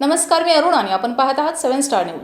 नमस्कार मी अरुण आणि आपण पाहत आहात सेव्हन स्टार न्यूज.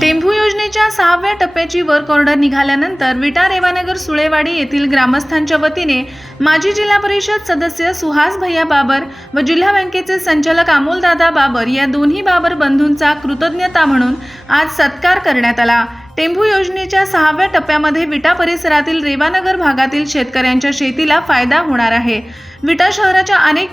टेंभू योजनेच्या सहाव्या टप्प्याची वर्क ऑर्डर निघाल्यानंतर विटा रेवानगर सुळेवाडी येथील ग्रामस्थांच्या वतीने माजी जिल्हा परिषद सदस्य सुहास भैया बाबर व जिल्हा बँकेचे संचालक अमोलदादा बाबर या दोन्ही बाबर बंधूंचा कृतज्ञता म्हणून आज सत्कार करण्यात आला. टेंभू योजनेच्या सहाव्या टप्प्यामध्ये विटा परिसरातील रेवानगर भागातील शेतकऱ्यांच्या शेतीला फायदा होणार आहे. विटा शहराच्या अनेक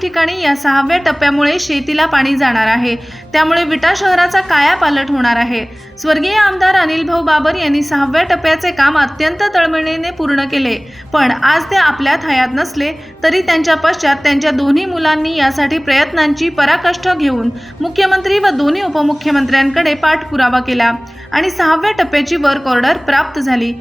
ठिकाणी या सहाव्या टप्प्यामुळे शेतीला पाणी जाणार आहे. त्यामुळे विटा शहराचा कायापालट होणार आहे. स्वर्गीय आमदार अनिल भाऊ बाबर यांनी सहाव्या टप्प्याचे काम अत्यंत तळमळीने पूर्ण केले. पण आज ते आपल्यात हयात नसले तरी त्यांच्या पश्चात त्यांच्या दोन्ही मुलांनी यासाठी प्रयत्नांची पराकाष्ठ घेऊन मुख्यमंत्री व दोन्ही उपमुख्यमंत्र्यांकडे पाठपुरावा केला. आणि सहाव्या टप्प्याची वर्क ऑर्डर प्राप्त झाली.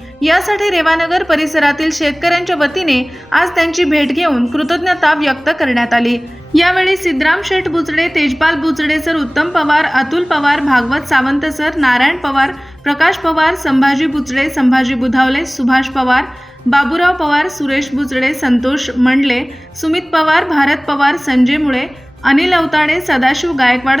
यासाठी रेवानगर परिसरातील शेतकऱ्यांच्या वतीने आज त्यांची भेट घेऊन कृतज्ञता व्यक्त करण्यात आली. यावेळी सिद्धराम शेठ बुचडे तेजपाल बुचडे सर उत्तम पवार अतुल पवार भागवत सावंत सर नारायण पवार प्रकाश पवार संभाजी बुचडे संभाजी बुधावले सुभाष पवार बाबूराव पवार सुरेश बुचडे संतोष मंडले सुमित पवार भारत पवार संजय मुळे अनिल अवताडे सदाशिव गायकवाड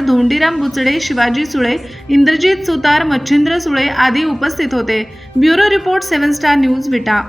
धोंडीराम बुचडे शिवाजी सुळे इंद्रजित सुतार मच्छिंद्र सुळे आदी उपस्थित होते. Bureau report seven star news Vita.